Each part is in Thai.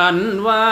อันว่า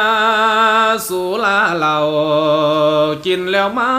สุราเรากินแล้วเมา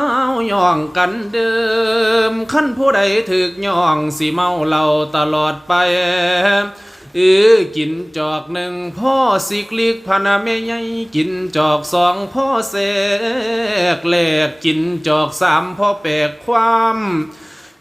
ย่องกันเดิมขั้นผู้ใดถึกย่องสิเมาเราตลอดไปเออกินจอกหนึ่งพ่อสิกลิกพนาเมยใหญ่กินจอกสองพ่อเสกแลกกินจอกสามพ่อแปลกความ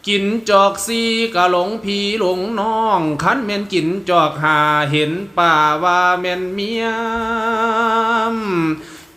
กินจอกซีกะหลงพีหลงน้องคันเม่นกินจอกหาเห็นป่าว่าแม่นเมียม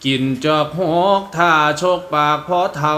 กินจอกหกถ้าโชกปากพอเท่า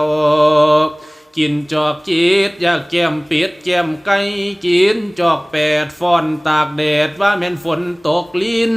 กินจอกจีดอยากแก้มเป็ดแก้มไก่กินจอกแปดฟอนตากแดดว่าแม่นฝนตกลิ้น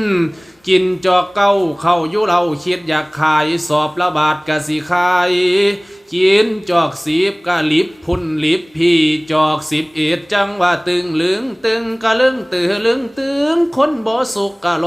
กินจอกเก้าเข้ายู่เราคิดอยากขายสอบระบาดกะสิขาย จีนจอกสิบกะลิบพุ่นลิบพี่จอกสิบเอ็ดจังว่าตึงเหลืองตึงกะลึงตือลึงตึงคนบ่สุกกะล